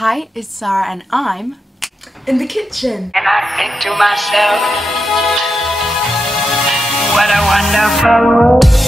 Hi, it's Sara and I'm in the kitchen. And I think to myself, what a wonderful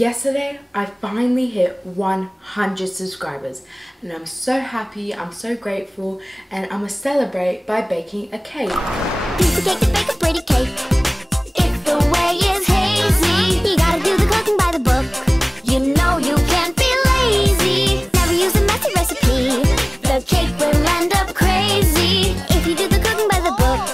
Yesterday, I finally hit 100 subscribers and I'm so happy, I'm so grateful and I'm gonna celebrate by baking a cake.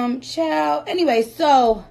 Um, child. Anyway, so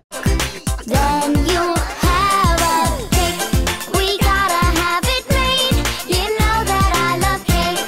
Then you have a cake. We gotta have it made. You know that I love cake.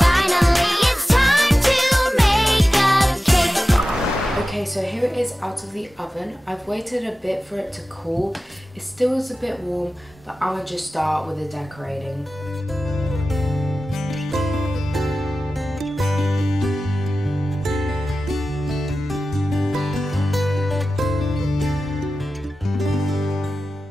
Finally, it's time to make a cake. Okay, so here it is out of the oven. I've waited a bit for it to cool. It still is a bit warm, but I will just start with the decorating.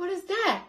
What is that?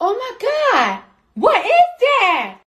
Oh my god! What is that?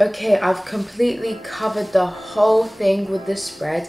Okay, I've completely covered the whole thing with the spread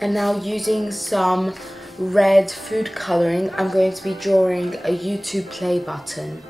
and now using some red food coloring, I'm going to be drawing a YouTube play button.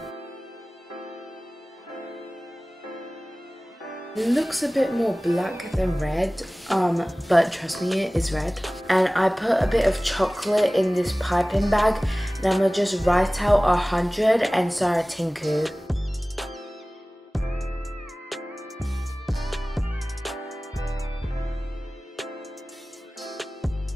Looks a bit more black than red, um, but trust me, it is red. And I put a bit of chocolate in this piping bag and I'm gonna just write out a hundred and Sara Tincu.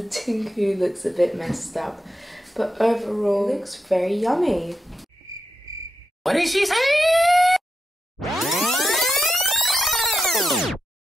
The Tincu looks a bit messed up, but overall it looks very yummy. What did she say?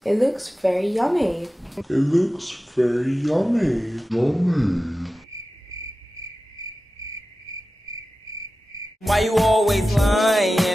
It looks very yummy. It looks very yummy. Yummy. Why you always lying?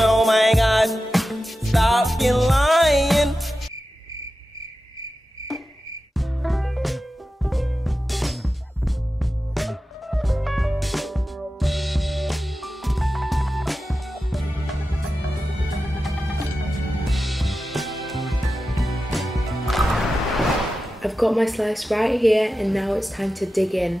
I've got my slice right here and now it's time to dig in.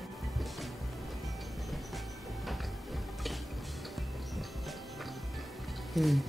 Mm.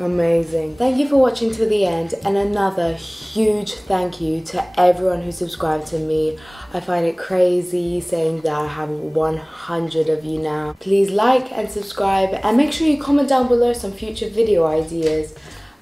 Amazing. Thank you for watching to the end and another huge thank you to everyone who subscribed to me. I find it crazy saying that I have 100 of you now. Please like and subscribe and make sure you comment down below some future video ideas.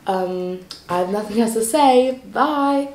Um, I have nothing else to say. Bye.